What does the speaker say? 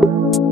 you